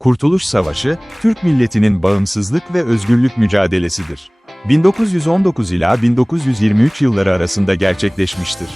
Kurtuluş Savaşı, Türk milletinin bağımsızlık ve özgürlük mücadelesidir. 1919 ila 1923 yılları arasında gerçekleşmiştir.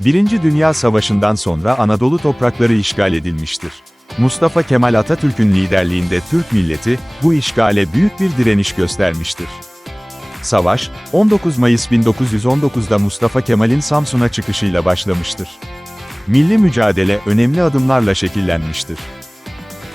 Birinci Dünya Savaşı'ndan sonra Anadolu toprakları işgal edilmiştir. Mustafa Kemal Atatürk'ün liderliğinde Türk milleti, bu işgale büyük bir direniş göstermiştir. Savaş, 19 Mayıs 1919'da Mustafa Kemal'in Samsun'a çıkışıyla başlamıştır. Milli mücadele önemli adımlarla şekillenmiştir.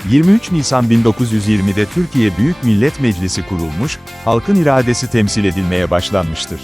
23 Nisan 1920'de Türkiye Büyük Millet Meclisi kurulmuş, halkın iradesi temsil edilmeye başlanmıştır.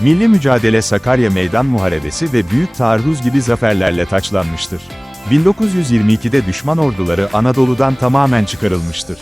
Milli mücadele Sakarya Meydan Muharebesi ve Büyük Taarruz gibi zaferlerle taçlanmıştır. 1922'de düşman orduları Anadolu'dan tamamen çıkarılmıştır.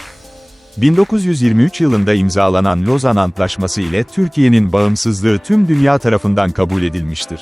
1923 yılında imzalanan Lozan Antlaşması ile Türkiye'nin bağımsızlığı tüm dünya tarafından kabul edilmiştir.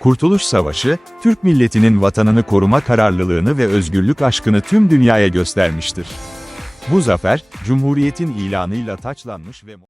Kurtuluş Savaşı, Türk milletinin vatanını koruma kararlılığını ve özgürlük aşkını tüm dünyaya göstermiştir. Bu zafer, Cumhuriyet'in ilanıyla taçlanmış ve